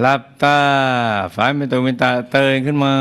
หลับตาฝันเป็นตัวเป็นตาเตือนขึ้นมา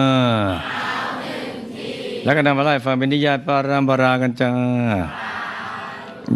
แล้วก็นำมาไล่ฟังเป็นนิยายปารามปรากันจ้า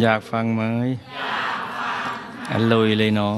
อยากฟังไหมอันลุยเลยเนาะ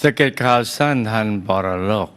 สเก็ตข่าวสั้นทันปรโลก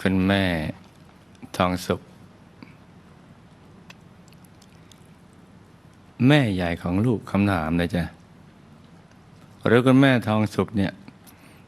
คุณแม่ทองสุข แม่ใหญ่ของลูกคำถามเลยจ้ะหรือคุณแม่ทองสุขเนี่ย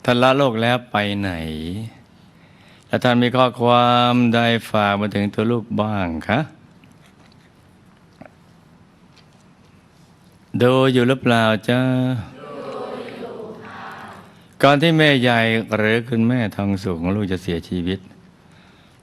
ท่านละโลกแล้วไปไหน และท่านมีข้อความใดฝากมาถึงตัวลูกบ้างคะดูอยู่หรือเปล่าจ้าก่อนที่แม่ใหญ่หรือคุณแม่ทองสุขของลูกจะเสียชีวิต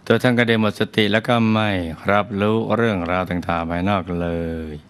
ตัวท่านก็ได้หมดสติแล้วก็ไม่รับรู้เรื่องราวต่างๆภายนอกเลย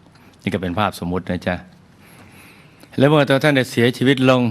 นี่ก็เป็นภาพสมมุตินะจ๊ะ แล้วเมื่อตัวท่านได้เสียชีวิตลง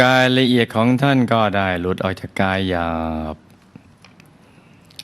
กายละเอียดของท่านก็ได้หลุดออกจากกายหยาบ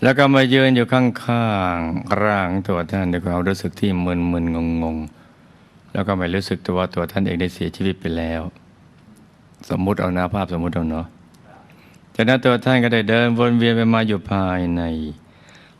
แล้วก็มายืนอยู่ข้างๆร่างตัวท่านด้วยความรู้สึกที่มึนๆงงๆแล้วก็ไม่รู้สึกตัวว่าตัวท่านเองได้เสียชีวิตไปแล้ว สมมุติเอานะภาพสมมุติเอาเนาะจากนั้นตัวท่านก็ได้เดินวนเวียนไปมาอยู่ภายใน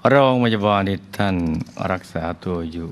โรงพยาบาลที่ท่านรักษาตัวอยู่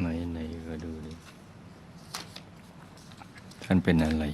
ไหนไหนก็ดูดิท่านเป็นอะไร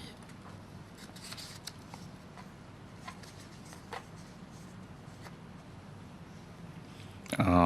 อ๋อ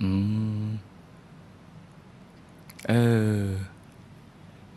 อืม เออ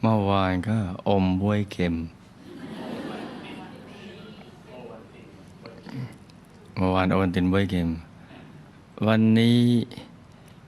เมื่อวานก็อมบวยเค็ม เมื่อวานโอนตินบวยเค็ม วันนี้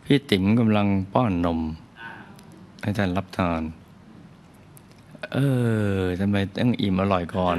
พี่ติ๋มกำลังป้อนนมให้ท่านรับทาน เออทำไมต้องอิ่มอร่อยก่อน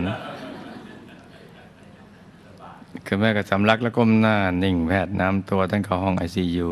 คือแม่ก็สำลักแล้วก้มหน้านิ่งแพทย์น้ำตัวท่านเข้าห้องไอซียู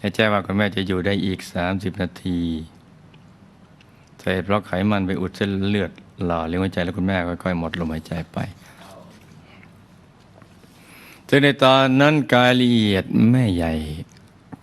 ให้แจ้งว่าคุณแม่จะอยู่ได้อีก 30 นาทีสาเหตุเพราะไขมันไปอุดเส้นเลือดหล่อเลี้ยงหัวใจแล้วคุณแม่ค่อยๆหมดลมหายใจไปซึ่งในตอนนั้นกายละเอียดแม่ใหญ่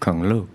ของลูก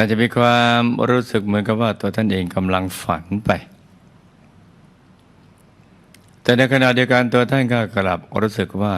ท่านจะมีความรู้สึกเหมือนกับว่าตัวท่านเองกำลังฝันไป แต่ในขณะเดียวกันตัวท่านก็กลับรู้สึกว่า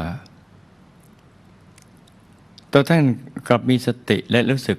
ตัวท่านกลับมีสติและรู้สึก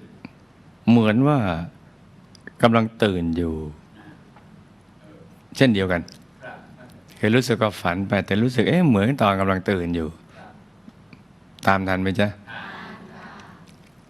เหมือนว่ากำลังตื่นอยู่ เช่นเดียวกันเคือรู้สึกว่าฝันไป แต่รู้สึกเอ๊ะเหมือนตอนกำลังตื่นอยู่ ตามทันไหมจ๊ะ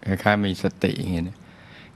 คล้ายๆมีสติอย่างเงี้ย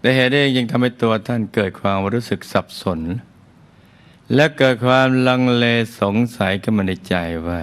แต่เหตุนี้ยังทำให้ตัวท่านเกิดความรู้สึกสับสน และเกิดความลังเลสงสัยขึ้นมาในใจว่า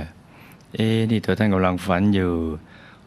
เอ๊ะนี่ตัวท่านกำลังฝันอยู่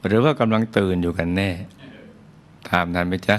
หรือว่ากำลังตื่นอยู่กันแน่ถามทันไหมจ๊ะ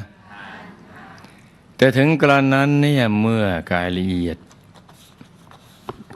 แต่ถึงกรณนั้นเนี่ยเมื่อกายละเอียด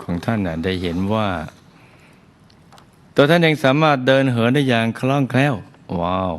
ของท่านน่ะได้เห็นว่า ตัวท่านเองสามารถเดินเหินได้อย่างคล่องแคล่ว ว้าว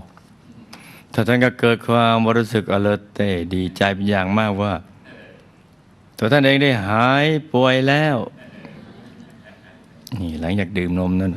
ถ้าท่านก็เกิดความรู้สึก alert เตดีใจเป็นอย่างมากว่า ตัวท่านเองได้หายป่วยแล้ว นี่หลังจากดื่มนมนั่น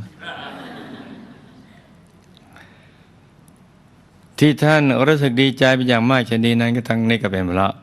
ที่ท่านรู้สึกดีใจเป็นอย่างมากเช่นนี้นั้นก็ทั้งนี้ก็เป็นเพราะ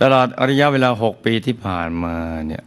ตลอดระยะเวลาหกปีที่ผ่านมาเนี่ย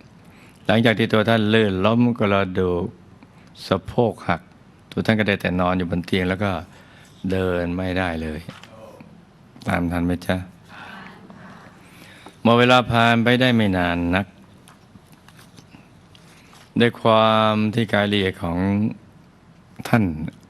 หลังจากที่ตัวท่านเลื่อนล้มกระดูกสะโพกหัก ตัวท่านก็ได้แต่นอนอยู่บนเตียงแล้วก็ เดินไม่ได้เลย ตามทันไหมจ๊ะเมื่อเวลาผ่านไปได้ไม่นานนัก ด้วยความที่กายละเอียดของท่าน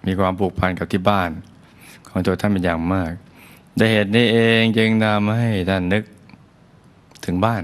มีความผูกพันกับที่บ้าน ของตัวท่านเป็นอย่างมากด้วยเหตุนี้เองจึงนำให้ท่านนึกถึงบ้าน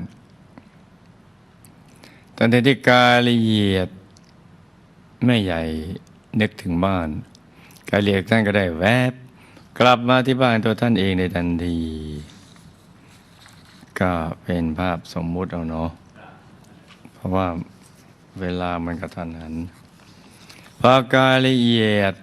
ตอนที่กายละเอียดแม่ใหญ่นึกถึงบ้าน กายละเอียดท่านก็ได้แวบ กลับมาที่บ้านตัวท่านเองในทันที ก็เป็นภาพสมมุติเอาเนาะเพราะว่าเวลามันกระทันหันพอกายละเอียด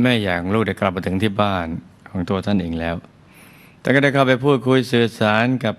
แม่อยากลูกได้กลับมาถึงที่บ้านของตัวท่านเองแล้ว แต่ก็ได้เข้าไปพูดคุยสื่อสารกับ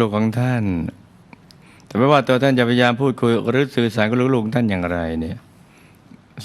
ลูกๆของท่าน แต่ไม่ว่าตัวท่านจะพยายามพูดคุยหรือสื่อสารกับลูกๆท่านอย่างไรเนี่ย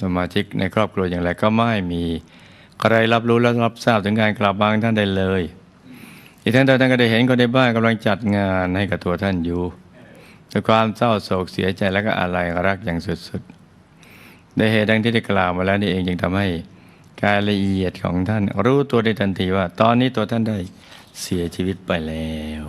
สมาชิกในครอบครัวอย่างไรก็ไม่มีใครรับรู้และรับทราบถึงการกลับมางท่านได้เลย อีกทั้งท่านก็ได้เห็นคนในบ้านกำลังจัดงานให้กับตัวท่านอยู่ด้วยความเศร้าโศกเสียใจและก็อาลัยรักอย่างสุดๆในเหตุดังที่ได้กล่าวมาแล้วนี่เองจึงทำให้การละเอียดของท่าน รู้ตัวได้ทันทีว่า ตอนนี้ตัวท่านได้เสียชีวิตไปแล้ว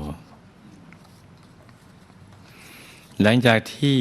หลังจากที่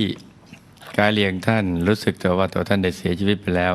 กายเลียงท่านรู้สึกตัวว่าตัวท่านได้เสียชีวิตไปแล้ว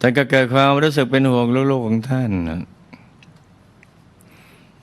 ท่านก็เกิดความรู้สึกเป็นห่วงลูกๆของท่าน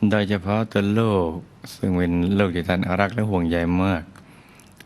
โดยเฉพาะตัวลูกซึ่งเป็นลูกที่ท่านรักและห่วงใยมาก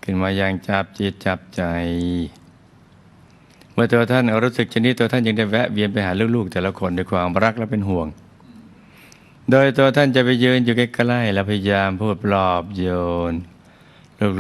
ขึ้นมาอย่างจับจิตจับใจ เมื่อตัวท่านรู้สึกชนิดตัวท่านยังได้แวะเวียนไปหาลูกๆ แต่ละคนด้วยความรักและเป็นห่วง โดยตัวท่านจะไปยืนอยู่ใกล้ๆและพยายามพูดปลอบโยน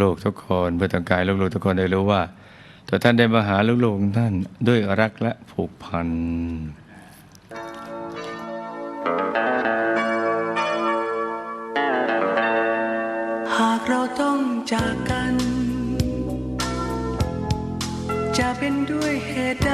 ลูกๆทุกคนเพื่อต้องการลูกๆทุกคนได้รู้ว่าตัวท่านได้มาหาลูกๆของท่านด้วยรักและผูกพันหากเราต้องจากกัน จะเป็นด้วยเหตุใด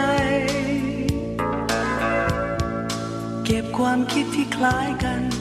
เก็บความคิดที่คล้ายกัน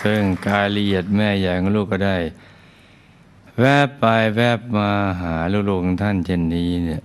ซึ่งกายละเอียดแม่ใหญ่ของลูกก็ได้ แวบไปแวบมาหาลูกๆของท่านเช่นนี้เนี่ย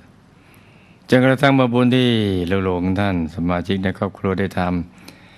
จนกระทั่งมาบุญที่ลูกๆของท่าน สมาชิกในครอบครัวได้ท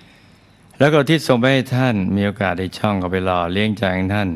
ำแล้วก็ที่ส่งไปให้ท่านมีโอกาสได้ช่องเข้าไปหล่อเลี้ยงใจของท่าน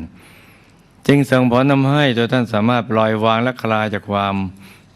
จึงส่งผลทำให้ตัวท่านสามารถปล่อยวางและคลายจากความ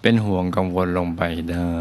เป็นห่วงกังวลลงไปได้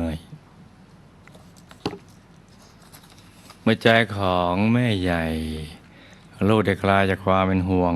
เมื่อใจของแม่ใหญ่ ลูกได้คลายจากความเป็นห่วง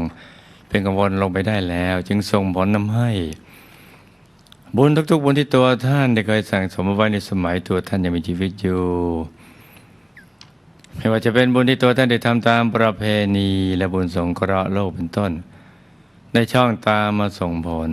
เป็นกังวลลงไปได้แล้ว จึงส่งผลทำให้ บุญทุกๆบุญที่ตัวท่านได้เคยสั่งสมไว้ในสมัยตัวท่านยังมีชีวิตอยู่ไม่ว่าจะเป็นบุญที่ตัวท่านได้ทำตามประเพณีและบุญสงเคราะห์โลกเป็นต้นได้ช่องตามมาส่งผล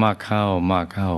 มากเข้ามากเข้า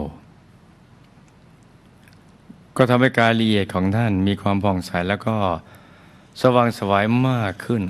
ก็ทำให้การละเอียดของท่านมีความผ่องใสแล้วก็สว่างสวายมากขึ้น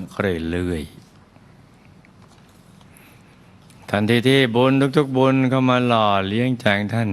เรื่อยๆทันทีที่บุญทุกๆบุญเข้ามาหล่อเลี้ยงใจท่าน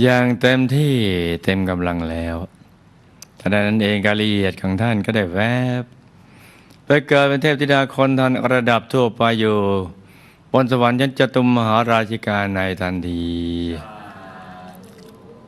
อย่างเต็มที่เต็มกำลังแล้วขณะนั้นเองการละเอียดของท่านก็ได้แวบไปเกิดเป็นเทพธิดาคนทันระดับทั่วไปอยู่ บนสวรรค์ยันจตุมมหาราชิกาในทันที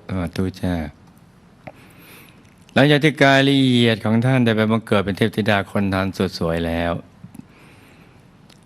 เออตูจ้าหลังจากที่กายละเอียดของท่านได้ไปบังเกิดเป็นเทพธิดาคนทันสุดสวยแล้ว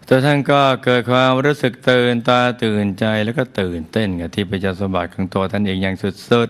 ตัวท่านก็เกิดความรู้สึกตื่นตาตื่นใจแล้วก็ตื่นเต้นกับที่พยาสมบัติของตัวท่านเองอย่างสุด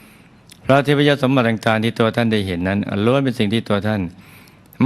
ๆเพราะที่พยาสมบัติต่างๆที่ตัวท่านได้เห็นนั้นล้วนเป็นสิ่งที่ตัวท่าน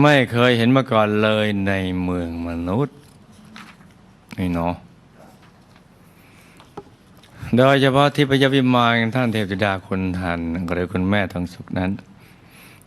ไม่เคยเห็นมาก่อนเลยในเมืองมนุษย์นี่เนาะ โดยเฉพาะที่พยาวิมานท่านเทพธิดาคุณทันหรือคุณแม่ทองสุขนั้น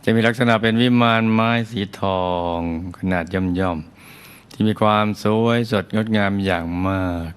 จะมีลักษณะเป็นวิมานไม้สีทองขนาดย่อมๆที่มีความสวยสดงดงามอย่างมาก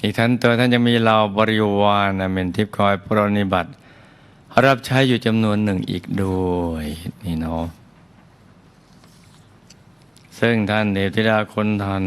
อีกทั้นตัวท่านยังมีเหล่าบริวารเป็นทิพย์คอยปรนนิบัติ รับใช้อยู่จำนวนหนึ่งอีกด้วยนี่เนาะซึ่งท่านเทพธิดาคนทัน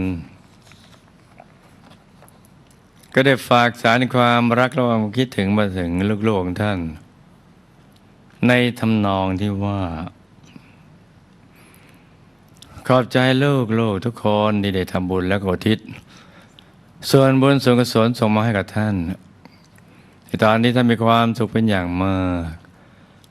ก็ได้ฝากสารความรักและความคิดถึงมาถึงลูกๆของท่าน ในทำนองที่ว่า ขอบใจลูกลูกทุกคนที่ได้ทำบุญและกอุทิศส่วนบุญส่วนกุศลส่งมาให้กับท่านในตอนนี้ท่านมีความสุขเป็นอย่างมาก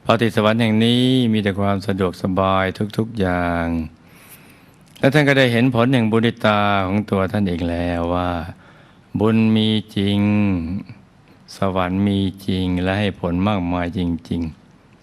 พระติสวรรค์แห่งนี้มีแต่ความสะดวกสบายทุกๆอย่าง และท่านก็ได้เห็นผลแห่งบุญตาของตัวท่านเองแล้วว่า บุญมีจริง สวรรค์มีจริงและให้ผลมากมายจริง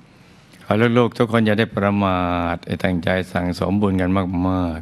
ๆ ขอลูกๆทุกคนอย่าได้ประมาทให้ตั้งใจสั่งสมบุญกันมาก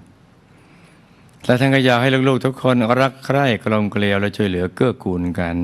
ๆ และท่านก็อยากให้ลูกๆ ทุกคนรักใคร่กลมเกลียวและช่วยเหลือเกื้อกูลกัน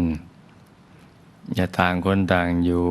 อย่าต่างคนต่างอยู่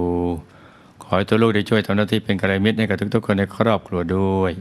ขอให้ตัวลูกได้ช่วยทำหน้าที่เป็นกระไรมิตรให้กับทุกๆ คนในครอบครัวด้วย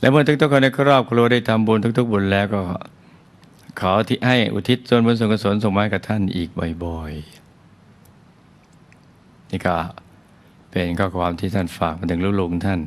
และเมื่อทุกๆคนในครอบครัวได้ทำบุญทุก ๆ บุญแล้วก็ ขอที่ให้อุทิศส่วนบุญส่วนกุศลส่งมาให้กับท่านอีกบ่อยๆ นี่ก็เป็นข้อความที่ท่านฝากมาถึงลูกๆท่าน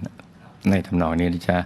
ในทำนองนี้นะจ๊ะ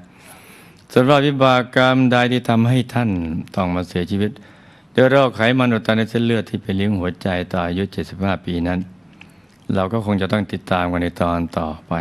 สำหรับวิบากกรรมใดที่ทำให้ท่านต้องมาเสียชีวิตด้วยโรคไขมันอุดตันในเส้นเลือดที่ไปเลี้ยงหัวใจต่ออายุ 75 ปีนั้น เราก็คงจะต้องติดตามกันในตอนต่อไป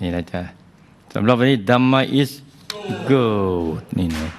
นี่นะจ๊ะสำหรับวันนี้ดัมมา is good นี่นะ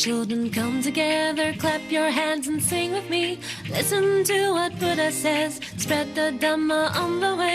children come together, clap your hands and sing with me. Listen to what Buddha says, spread the Dhamma on the way.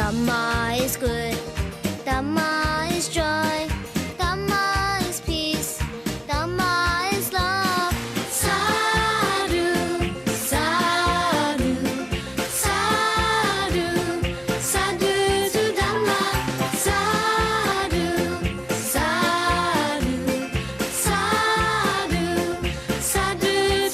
Summer is good.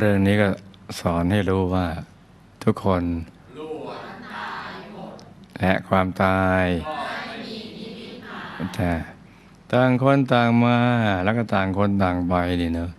เรื่องนี้ก็สอนให้รู้ว่าทุกคนและความตายแต่ต่างคนต่างมาแล้วก็ต่างคนต่างไปนี่เนอะ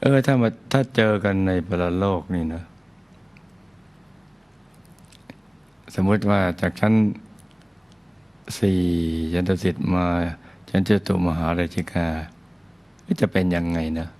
เออถ้ามาถ้าเจอกันในปรโลกนี่เนอะสมมติว่าจากชั้นสี่ยันตสิทธิ์มาชั้นเจตุมหาราชิกาจะเป็นยังไงเนอะ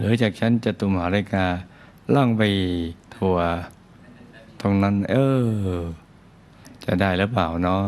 หรือจากฉันจะตุมหาริกาล่องไปทัวร์ตรงนั้น เออ จะได้หรือเปล่าเนาะ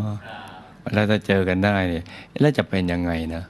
แล้วถ้าเจอกันได้เนี่ยแล้วจะเป็นยังไงนะ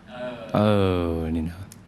เออ นี่นะ